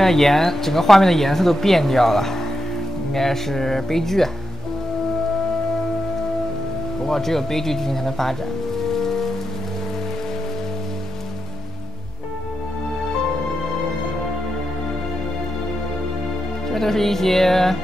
个颜，整个画面的颜色都变掉了，应该是悲剧。不过只有悲剧剧情才能发展。这都是一些，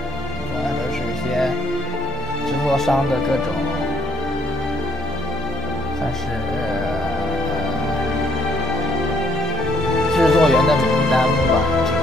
都是一些制作商的各种，算是制作员的名单吧。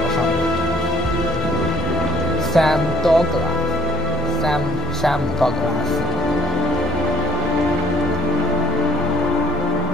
这个上面，Sam Douglas，Sam 山姆道格拉斯。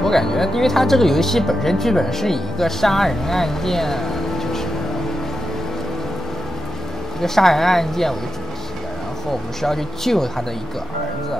我感觉，因为它这个游戏本身剧本是以一个杀人案件，就是一个杀人案件为主题，然后我们是要去救他的一个儿子，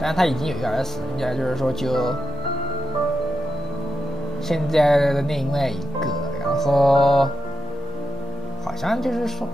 但是他已经有一个儿子，应该就是说就现在的另外一个，然后好像就是说，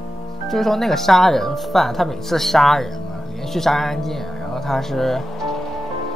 就是说那个杀人犯他每次杀人啊，连续杀人案件，然后他是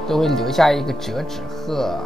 都会留下一个折纸鹤。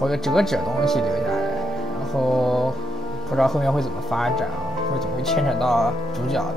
或者折纸东西留下来，然后不知道后面会怎么发展啊，会怎么会牵扯到主角的。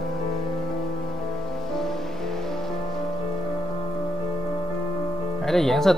而这颜色，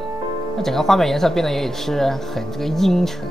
那整个画面颜色变得也是很这个阴沉，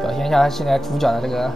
表现一下现在主角的这个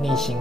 内心。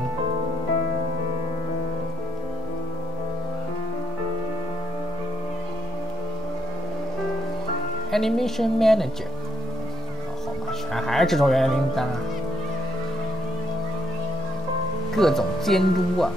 Animation Manager，好吧，全还是制作人员名单啊，各种监督啊，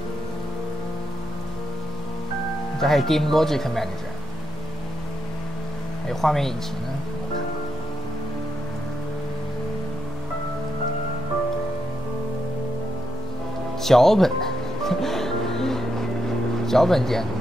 这还有 Game Logic Manager，还有画面引擎呢，脚本，脚本监督。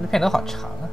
这片头好长啊！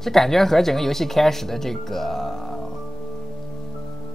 这感觉和整个游戏开始的这个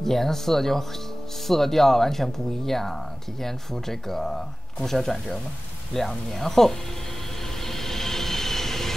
颜色就色调完全不一样，体现出这个故事的转折嘛。两年后，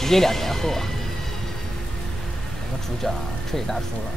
直接两年后啊！我们主角彻底大叔了。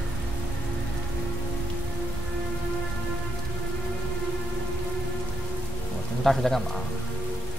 我们大叔在干嘛？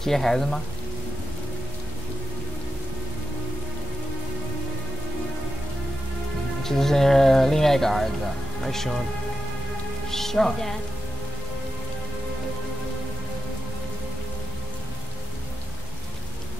接孩子吗？其实是另外一个儿子。Hi, Sean. Sean. Dad.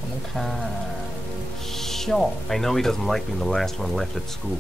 我们看 Sean。 I know he doesn't like being the last one left at school.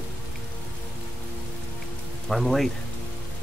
I'm late.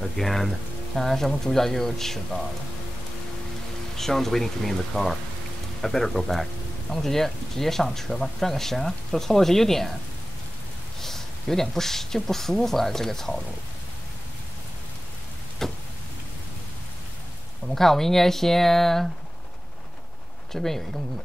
Again. 看来是我们主角又迟到了。 Sean's waiting for me in the car. I better go back. 那我们直接直接上车吧，转个身啊，这操作其实有点有点不适就不舒服啊，这个操作。我们看，我们应该先这边有一个门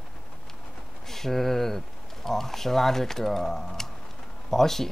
是哦，是拉这个保险，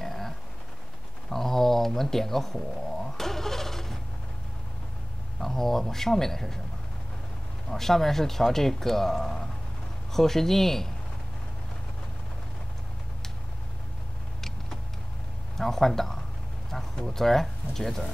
然后我们点个火，然后我上面的是什么？上面是调这个后视镜，然后换挡，然后走人，那直接走人。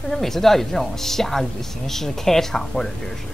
就是每次都要以这种下雨的形式开场，或者就是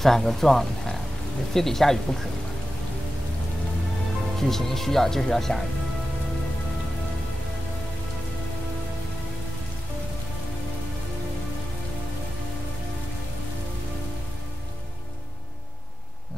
转个状态，非得下雨不可嘛。剧情需要就是要下雨。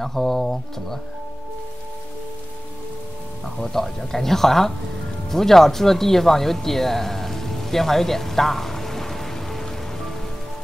然后怎么了？然后倒一下，感觉好像主角住的地方有点变化，有点大。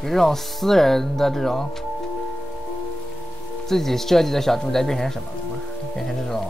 有这种私人的这种自己设计的小住宅变成什么了吗？变成这种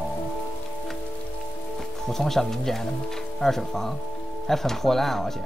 普通小民宅了吗？二手房还很破烂，而且。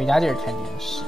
回家就是看电视。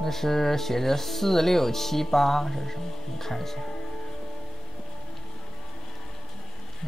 那是写着四六七八是什么？我们看一下。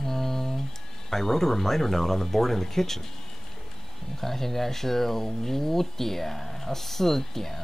嗯，I wrote a reminder note on the board in the kitchen. 你看现在是五点呃四点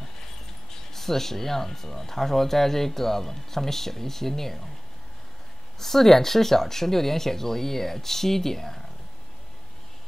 四十样子。他说在这个上面写了一些内容：四点吃小吃，六点写作业，七点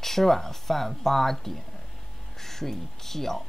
吃晚饭，八点睡觉。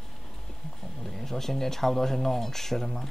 等于说现在差不多是弄吃的吗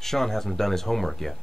？Sean hasn't done his homework yet.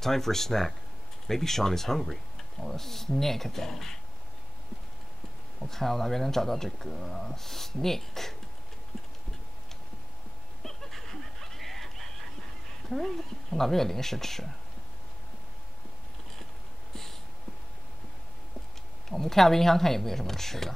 Time for a snack. Maybe Sean is hungry. 我 snake 在。我看我哪边能找到这个 snake。嗯，我哪边有零食吃？我们看下冰箱，看有没有什么吃的。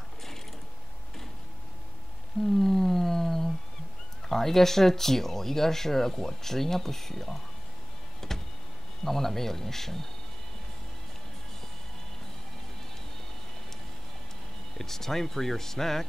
嗯，啊，一个是酒，一个是果汁，应该不需要。那我哪边有零食呢？ It's time for your snack.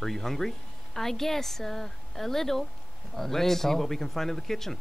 Are you hungry? I guess, uh, a little. 呃， Let's see 里头 what we can find in the kitchen.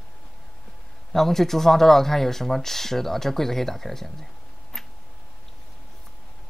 那我们去厨房找找看有什么吃的。这柜子可以打开了，现在。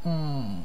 嗯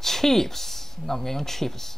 ，chips，那我们用 chips，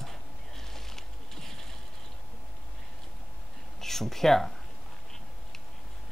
薯片儿，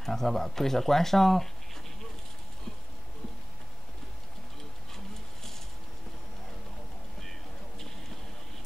然后把柜子关上。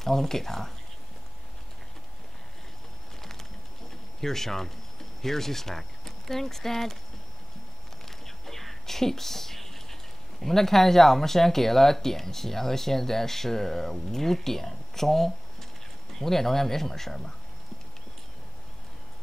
然后怎么给他？Here, Sean. Here's your snack. Thanks, Dad. chips。我们再看一下，我们先给了点心，然后现在是五点钟，五点钟应该没什么事儿吧？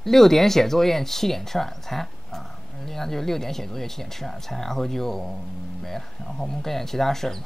六点写作业，七点吃晚餐啊，那就六点写作业，七点吃晚餐，然后就没了。然后我们干点其他事儿吧，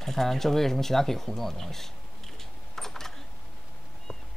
看看周围有什么其他可以互动的东西。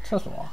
厕所，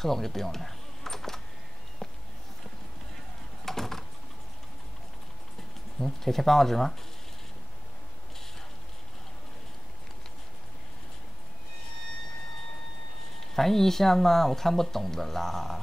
这个我们就不用了。嗯，可以贴报纸吗？翻译一下吗？我看不懂的啦。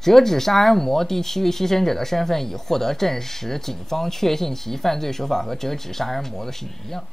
折纸杀人魔第七位牺牲者的身份已获得证实，警方确信其犯罪手法和折纸杀人魔的是一样。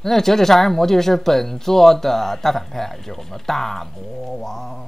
那个折纸杀人魔就是本作的大反派，就是我们大魔王。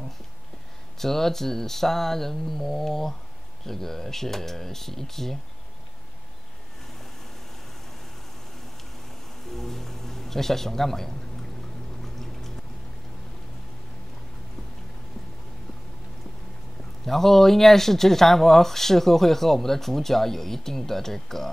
折纸杀人魔，这个是洗衣机。这个小熊干嘛用的？然后应该是折纸杀人魔事后会和我们的主角有一定的这个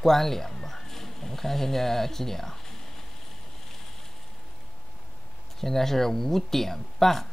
关联吧。我看现在几点啊？现在是五点半，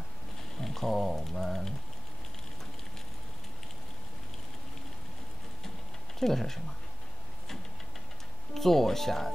然后我们这个是什么？坐下来，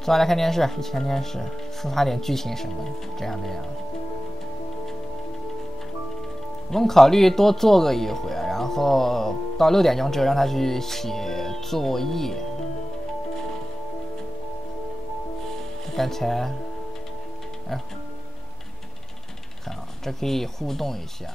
坐下来看电视，一起看电视，抒发点剧情什么这样那样。我们考虑多做个一会，然后到六点钟之后让他去写作业。刚才，哎，看啊，这可以互动一下，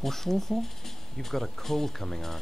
不舒服。You've got a cold coming on.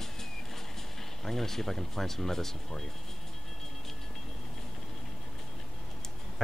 I'm gonna see if I can find some medicine for you.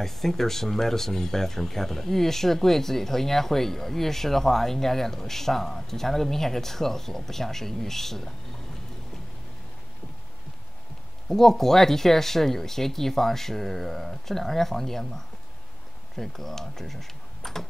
I think there's some medicine in bathroom cabinet. 浴室柜子里头应该会有，浴室的话应该在楼上啊，底下那个明显是厕所，不像是浴室。不过国外的确是有些地方是这两个人房间嘛，这个这是什么？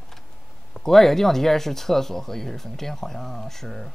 国外有的地方的确是厕所和浴室分，这样好像是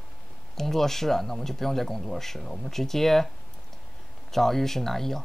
工作室啊，那我们就不用在工作室了，我们直接找浴室拿药。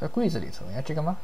在柜子里头，应该这个吗？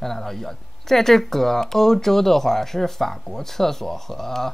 要拿到药，在这个欧洲的话，是法国厕所和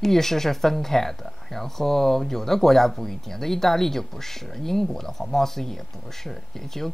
浴室是分开的，然后有的国家不一定，在意大利就不是，英国的话貌似也不是，也就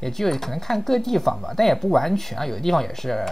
也就可能看各地方吧，但也不完全啊，有的地方也是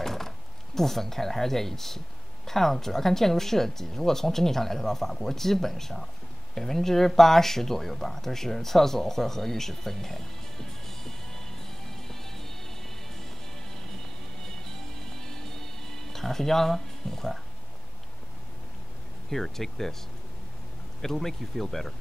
不分开的，还是在一起。看主要看建筑设计。如果从整体上来说的话，法国基本上百分之八十左右吧，都是厕所会和浴室分开。躺着睡觉了吗？那么快？Here, take this. It'll make you feel better.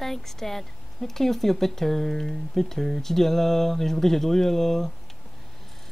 Thanks, Dad. Make you feel better, better。几点了？你是不是该写作业了？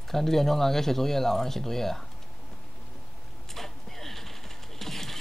看六点钟了，该写作业了。我让你写作业啊。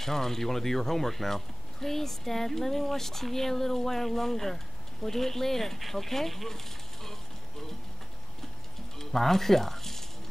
Sean, do you want to do your homework now? Please, Dad, let me watch TV a little while longer. We'll do it later, okay? 马上去啊！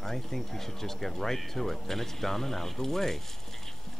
I think we should just get right to it. Then it's done and out of the way.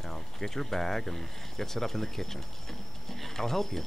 Now, get your bag and get set up in the kitchen. I'll help you.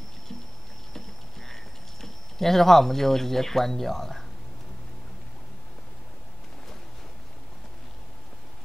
电视的话，我们就直接关掉了。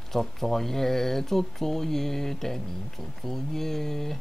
做作业，做作业，带你做作业。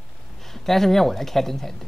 但是应该我来开灯才对。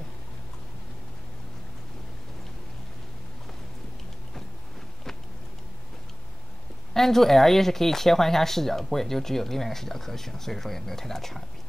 按住 L 一是可以切换一下视角的，不过也就只有另外一个视角可选，所以说也没有太大差别。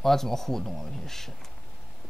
我要怎么互动啊？问题是，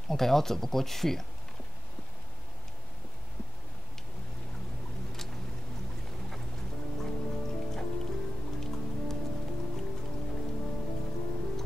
我感觉我走不过去、啊。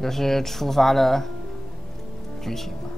就是触发了剧情嘛？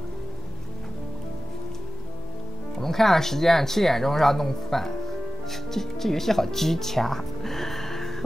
我们看下时间，七点钟是要弄饭。这这游戏好居家，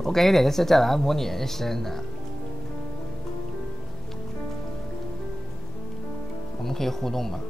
我感觉有点像在玩模拟人生呢。我们可以互动吗？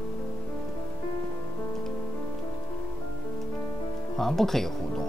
好像不可以互动。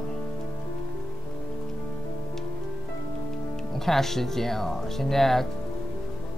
我们看下时间啊、现在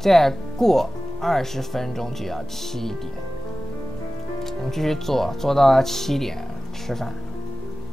再过二十分钟就要七点，我们继续做，做到七点吃饭。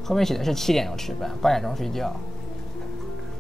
后面写的是七点钟吃饭，八点钟睡觉。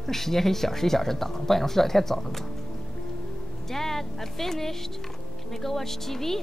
那时间是一小时一小时档，八点钟睡觉也太早了吧？Dad, I finished. Can I go watch TV?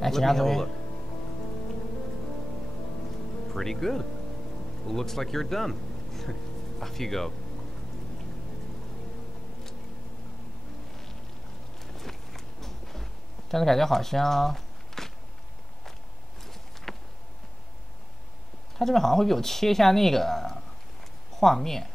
来，Let 检 me have a look.。Pretty good. Looks like you're done. Off you go. 但是感觉好像，他这边好像会给我切一下那个画面。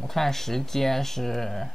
我看时间是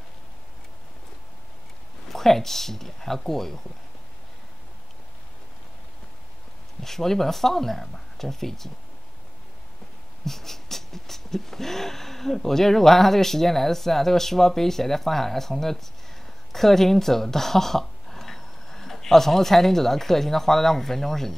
快七点，还要过一会儿。你书包就不能放那儿嘛，真费劲。我觉得如果按他这个时间来算，这个书包背起来再放下来，从那客厅走到，哦，从这餐厅走到客厅，他花了两五分钟时间。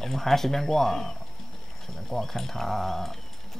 我们还随便逛，随便逛看他。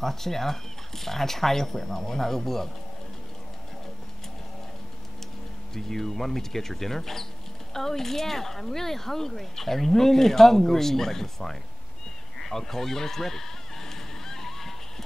啊，七点了，反正还差一会儿嘛。我问他饿不饿。Do you want me to get your dinner? Oh, yeah, I'm really hungry. I'm really okay, I'll go see hungry what I。can find. I'll call you when it's ready.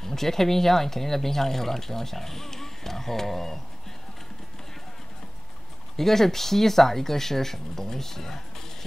我们直接开冰箱，你肯定在冰箱里头了，不用想了。然后一个是披萨，一个是什么东西？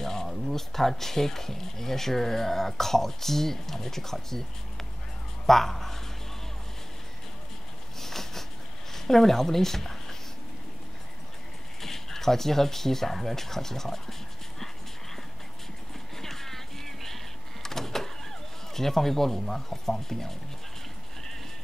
叫 Rooster Chicken，一个是烤鸡，我们就吃烤鸡。吧？为什么两个不能一起呢？烤鸡和披萨，我们要吃烤鸡好了。直接放微波炉吗？好方便哦。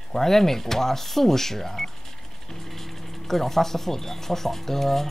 果然在美国啊，素食啊，各种 fast food，超爽的。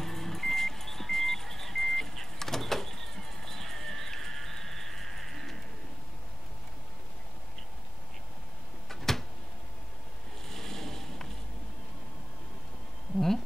嗯，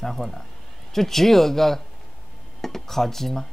然后呢，就只有一个烤鸡吗？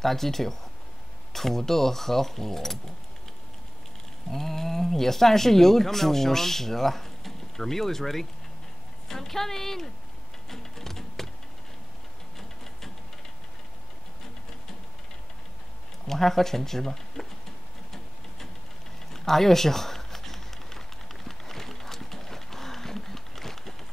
大鸡腿土豆和胡萝卜。嗯也算是有主食了。Our meal is ready. I'm coming. 我们还是喝橙汁吧。啊，又是。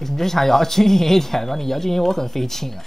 你这想摇均匀一点吧？你摇均匀我很费劲啊。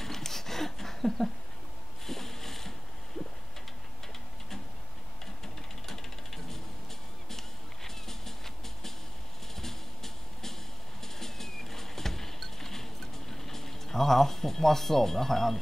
然后好像貌似我们好像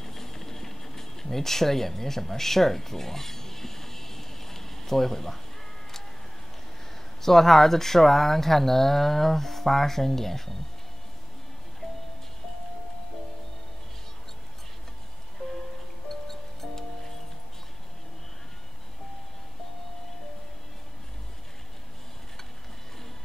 没吃的也没什么事儿做，做一会吧。做他儿子吃完，看能发生点什么。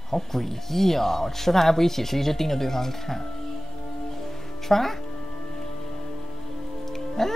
好诡异啊！我吃饭还不一起吃，一直盯着对方看。吃完了？哎，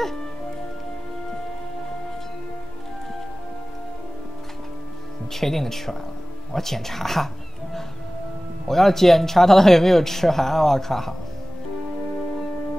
你确定的吃完了？我检查，我要检查他到底有没有吃完。我靠！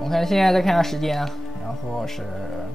我看现在再看下时间，然后是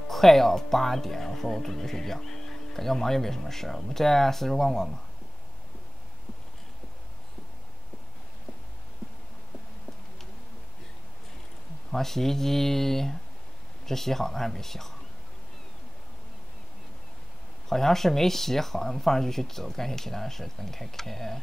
快要八点，然后准备睡觉。感觉忙也没什么事，我们再四处逛逛吧。好，洗衣机这洗好了还是没洗好？好像是没洗好，那么放上去去走，干些其他的事，灯开开，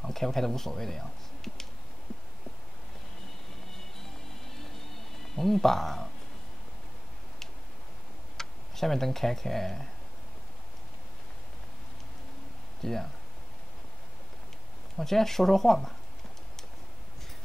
好开不开都无所谓的样子。我们把下面灯开开，这样。我今天说说话吧。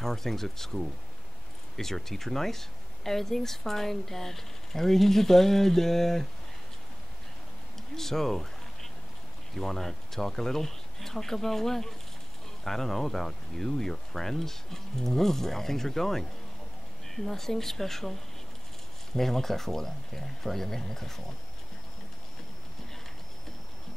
How are things at school? Is your teacher nice? Everything's fine, Dad. Everything's fine, Dad. So, do you want to talk a little? Talk about what? I don't know, about you, your friends, how things are going. Nothing special. 没什么可说的，对，说也没什么可说的。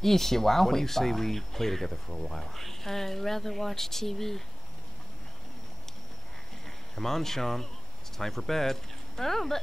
一起玩 What do 会 you 吧 say。we play together for a while? I'd rather watch TV. Come on, Sean. It's time for bed. Oh, but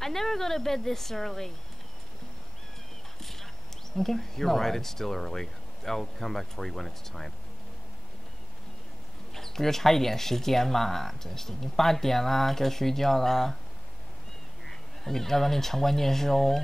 I never go to bed this early. OK， You're 那我 right, it's still early. I'll come back for you when it's time. 不就差一点时间嘛？真是，已经八点啦，该睡觉啦。我给你，要不然给你强关电视哦。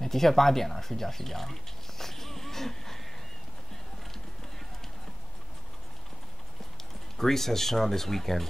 哎，的确八点了，睡觉睡觉。 Greece has Sean this weekend.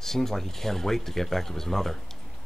Seems like he can't wait to get back to his mother.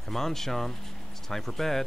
Come on, Sean. It's time for bed.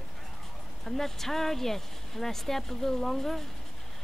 I'm not tired yet. Can I stay up a little longer?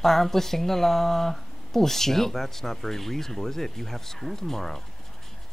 当然不行的啦，不 Now, 行。 that's not very reasonable, is it? You have school tomorrow.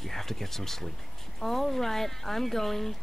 You have to get some sleep. All right, I'm going.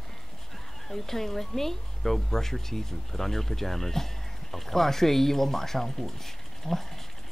Are you coming with me? Go brush your teeth and put on your pajamas. I'll come. 换睡衣，我马上过去。哦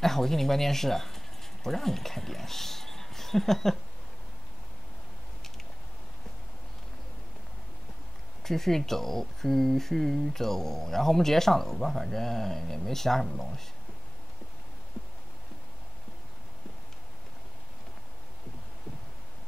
哎，我替你关电视，不让你看电视。 继续走，继续走，然后我们直接上楼吧，反正也没其他什么东西。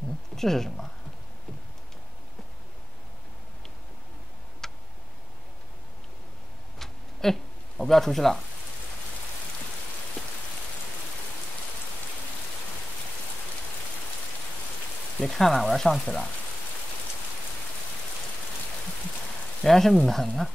嗯，这是什么？哎，我不要出去了。别看了，我要上去了。原来是门啊！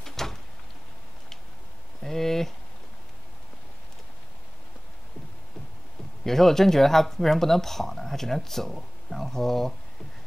哎，有时候我真觉得他为什么不能跑呢？他只能走，然后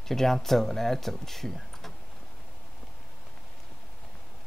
就这样走来走去，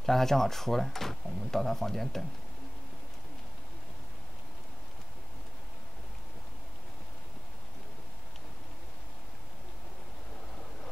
这样他正好出来，我们到他房间等。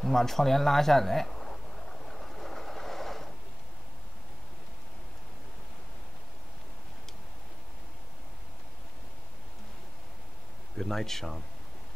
我们把窗帘拉下来。night, Sean.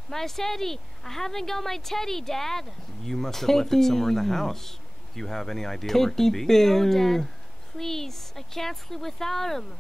My teddy! I haven't got my teddy, Dad. You must have left it somewhere in the Teddy. house. Do you have any idea where it Teddy could be? No, bear. Dad. Please, I can't sleep without him.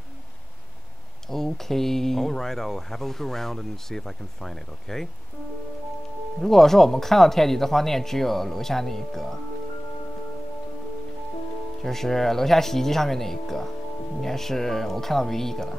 OK。 All right, I'll have a look around and see if I can find it, okay? 如果说我们看到泰迪的话，那也只有楼下那个， 就是楼下洗衣机上面那一个，应该是我看到唯一一个了。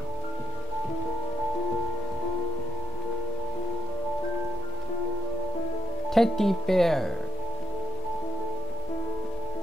Teddy bear，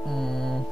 嗯，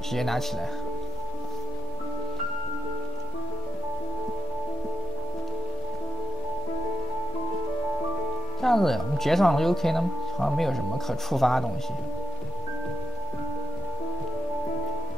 直接拿起来。这样子，我们直接上 UK 呢，好像没有什么可触发的东西，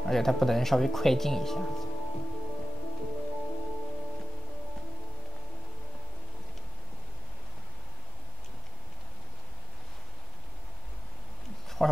而且它不能稍微快进一下。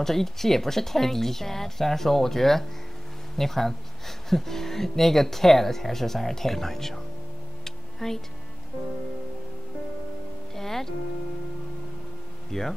这一这也不是太低选，虽然说我觉得那款那个 Ted 才是算是太 Good night, Sean. Right. Dad, Yeah?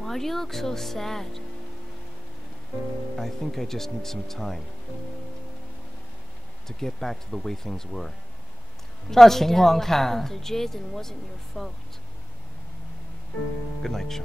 why do you look so sad? I think I just need some time to get back to the way things were. You 照 know, 情 Dad, 况 what 看 happened to Jason wasn't your fault. Good night, Sean.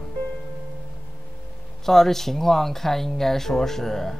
照这情况看，应该说是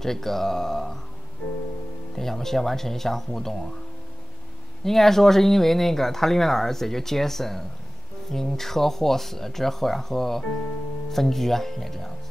这个。等一下，我们先完成一下互动啊。应该说是因为那个他另外的儿子，也就杰森，因车祸死了之后，然后分居啊，应该这样子。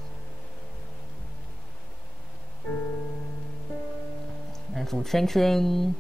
按住圈圈，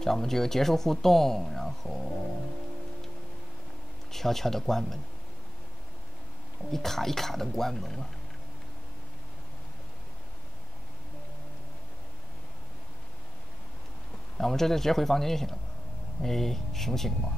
这样我们就结束互动，然后悄悄的关门，一卡一卡的关门了。那我们这就直接回房间就行了吧？哎，什么情况？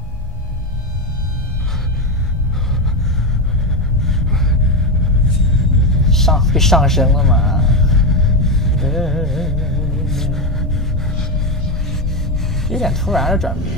上被上身了吗？有点突然的转变。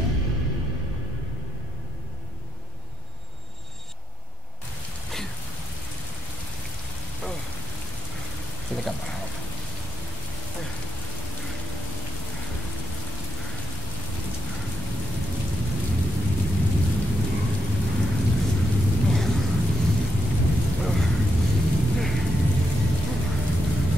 这在干嘛？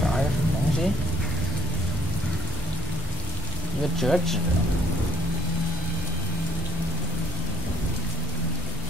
啥呀？什么东西？一个折纸。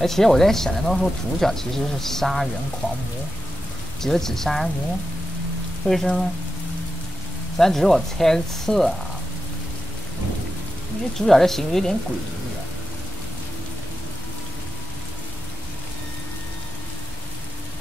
哎，其实我在想，难道说主角其实是杀人狂魔，折纸杀人魔？会是吗？虽然只是我猜测啊，因为主角这行为有点诡异啊。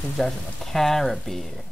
这叫什么 Caribbean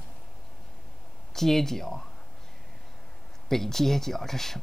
街角，北街角，这是什么？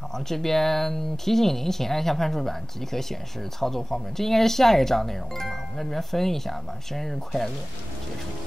好，这边提醒您，请按下翻书板即可显示操作画面。这应该是下一章内容了嘛？我们在这边分一下吧。生日快乐，结束。